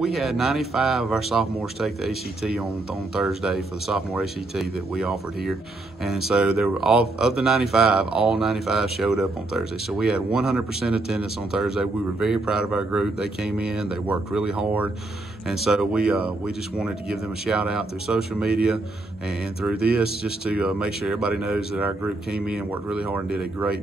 we had 95 of our sophomores take the ACT on, on Thursday for the sophomore ACT that we offered here. And so there were all of the 95, all 95 showed up on Thursday. So we had 100% attendance on Thursday. We were very proud of our group. They came in, they worked really hard. And so we uh, we just wanted to give them a shout out through social media and through this just to uh, make sure everybody knows that our group came in, worked really hard, and did a great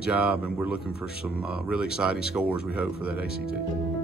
job. And we're looking for some uh, really exciting scores, we hope, for that ACT.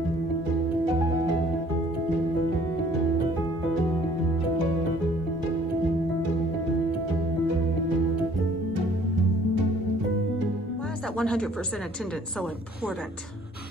That 100% attendance so important?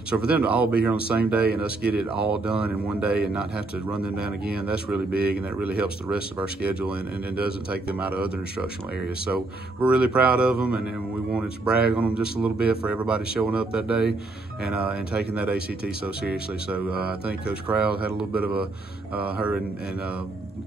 So for them to all be here on the same day and us get it all done in one day and not have to run them down again, that's really big and that really helps the rest of our schedule and, and, doesn't take them out of other instructional areas. So we're really proud of them and, and we wanted to brag on them just a little bit for everybody showing up that day and uh, and taking that ACT so seriously. So uh, I think Coach Krause had a little bit of a, uh, her and, and, uh,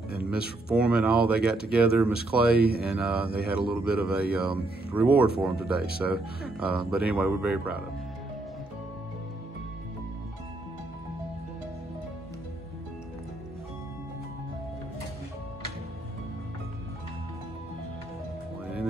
and Miss Foreman, all they got together, Miss Clay, and uh, they had a little bit of a um, reward for them today. So, uh, but anyway, we're very proud of them.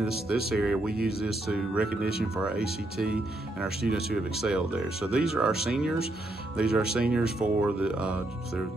This this area, we use this to recognition for our ACT and our students who have excelled there. So these are our seniors. These are our seniors for the uh,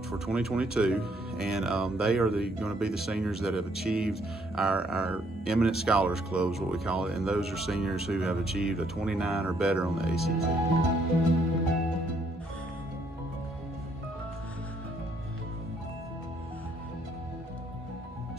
for 2022, and um, they are the going to be the seniors that have achieved our our eminent scholars clubs, what we call it, and those are seniors who have achieved a 29 or better on the ACT.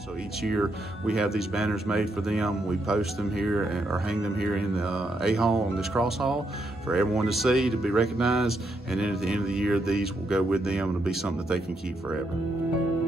So each year we have these banners made for them. We post them here or hang them here in the uh, A Hall on this cross hall for everyone to see, to be recognized. And then at the end of the year, these will go with them and it'll be something that they can keep forever.